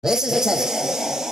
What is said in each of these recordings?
This is a test.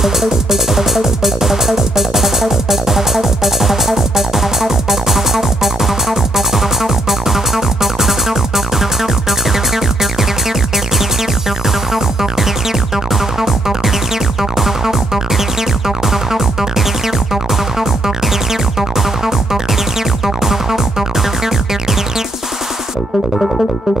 Thank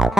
you.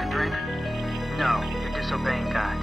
Smoke and drink? No, you're disobeying God.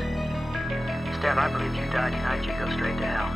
Instead, I believe you die tonight, you go straight to hell.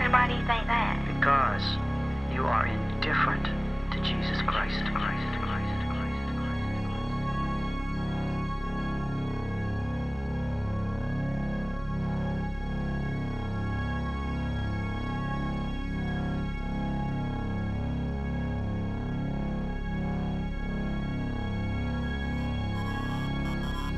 And why do you think that? Because you are indifferent to Jesus Christ. Christ,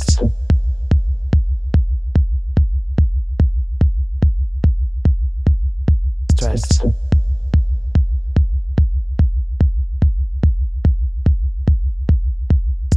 Christ. Christ.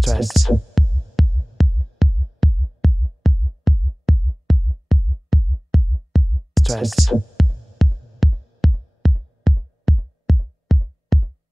Christ. Christ.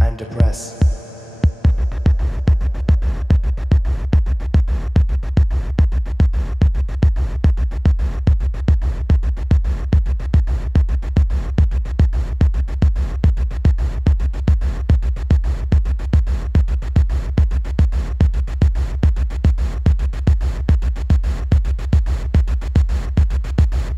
I'm depressed.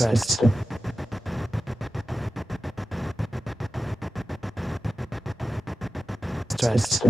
test. Test.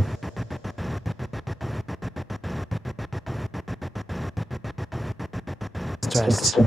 Test.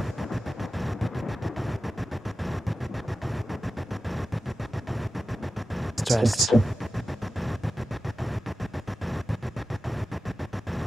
Test.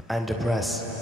And depressed.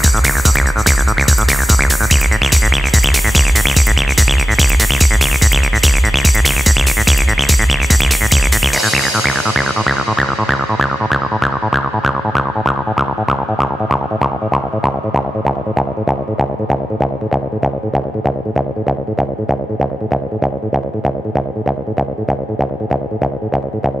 dollar, dollar, dollar, dollar.